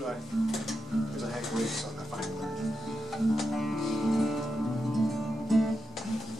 like? There's a Hank Williams song I find like.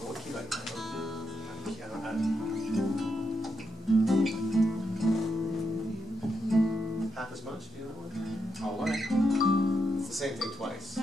What key like? I don't know. Half as much, do you know what? Oh, All right. It's the same thing twice.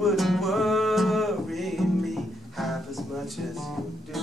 Wouldn't worry me half as much as you do.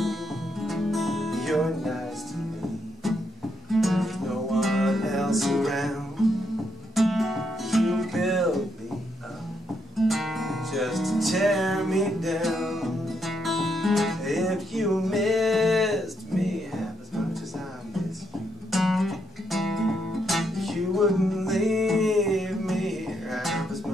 You're nice to me. There's no one else around.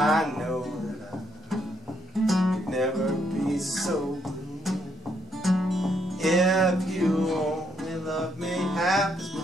I know that I could never be so blue if you only loved me half as much